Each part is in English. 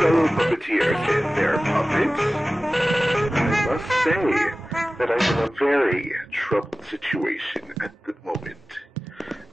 fellow puppeteers and their puppets, I must say that I'm in a very troubled situation at the moment,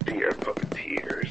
dear puppeteers.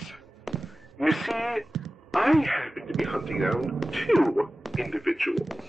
You see, I happen to be hunting down two individuals.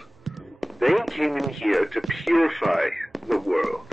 They came in here to purify the world.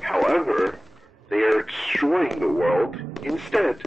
However, they are destroying the world instead.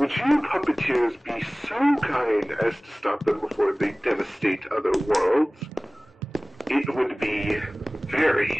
Would you puppeteers be so kind as to stop them before they devastate other worlds? It would be very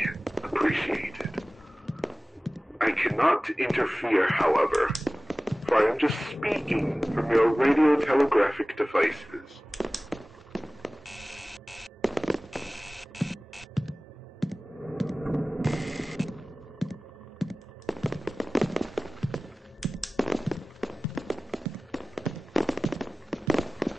appreciated. I cannot interfere, however, for I am just speaking from your radio telegraphic devices.